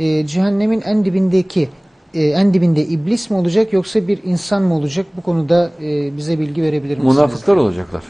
e, cehennemin en dibindeki e, en dibinde iblis mi olacak yoksa bir insan mı olacak? Bu konuda e, bize bilgi verebilir misiniz? Münafıklar olacaklar.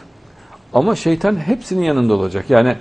Ama şeytan hepsinin yanında olacak. Yani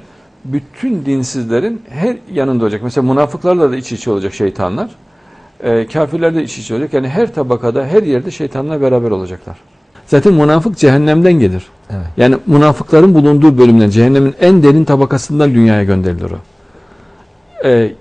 bütün dinsizlerin her yanında olacak. Mesela münafıklarla da iç içe olacak şeytanlar. E, kafirler de iç içe olacak. Yani her tabakada, her yerde şeytanla beraber olacaklar. Zaten münafık cehennemden gelir. Evet. Yani münafıkların bulunduğu bölümden, cehennemin en derin tabakasından dünyaya gönderilir o. E,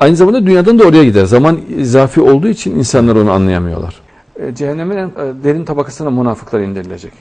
aynı zamanda dünyadan da oraya gider. Zaman izafi olduğu için insanlar onu anlayamıyorlar. E, cehennemin en e, derin tabakasına münafıklar indirilecek.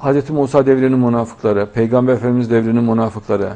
Hz. Musa devrinin münafıkları, Peygamber Efendimiz devrinin münafıkları,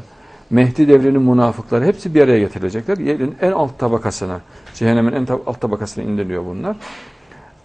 Mehdi devrinin münafıkları hepsi bir araya getirilecekler. Yerin en alt tabakasına, cehennemin en alt tabakasına indiriliyor bunlar.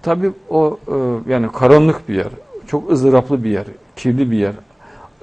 Tabii o e, yani karanlık bir yer, çok ızdıraplı bir yer, kirli bir yer.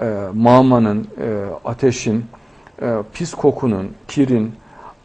E, mağmanın, e, ateşin, pis kokunun, kirin,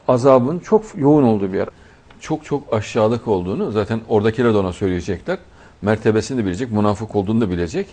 azabın çok yoğun olduğu bir yer. Çok çok aşağılık olduğunu zaten oradakiler de ona söyleyecekler. Mertebesini de bilecek, münafık olduğunu da bilecek.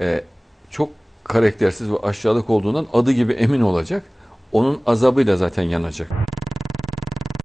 E, çok karaktersiz ve aşağılık olduğundan adı gibi emin olacak. Onun azabıyla zaten yanacak.